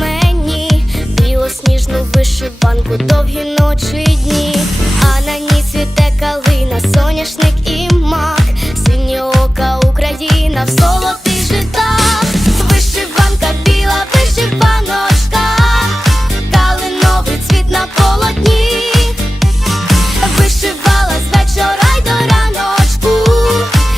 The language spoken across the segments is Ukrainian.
мені білосніжну вишиванку, довгі ночі дні, а на ній цвіте калина, соняшник і.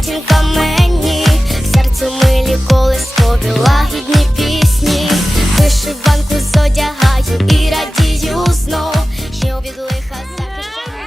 матінка мені, серце милі колискові лагідні пісні, вишиванку зодягаю і радію знов, що від лиха захищаю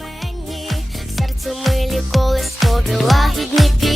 мені, серцю милі колискові лагідні пісні.